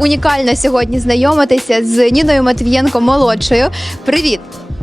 Унікально сьогодні знайомитися з Ніною Матвієнко молодшою. Привіт!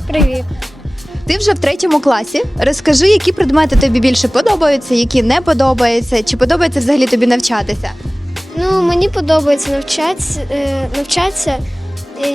Привіт. Ти вже в третьому класі. Розкажи, які предмети тобі більше подобаються, які не подобаються, чи подобається взагалі тобі навчатися? Ну, мені подобається навчатися. Е, навчатися.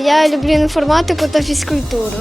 Я люблю інформатику та фізкультуру.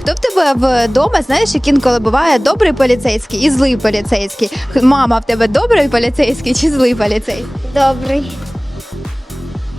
Хто в тебе вдома, знаєш, як інколи буває добрий поліцейський і злий поліцейський? Мама в тебе добрий поліцейський чи злий поліцейський? Добрий.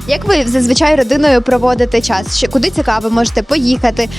Як ви зазвичай родиною проводите час? Ще куди цікаво можете поїхати?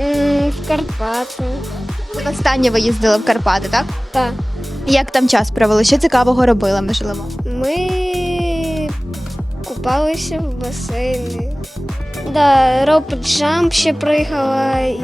М, В Карпати. Останнє ви їздили в Карпати, так? Так. Як там час провели? Що цікавого робили, можливо? Ми купалися в басейні. Да, ропот джамп ще приїхала і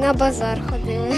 на базар ходили.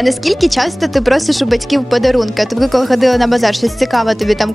А наскільки часто ти просиш у батьків подарунки? Тобто, коли ходили на базар, щось цікаве тобі там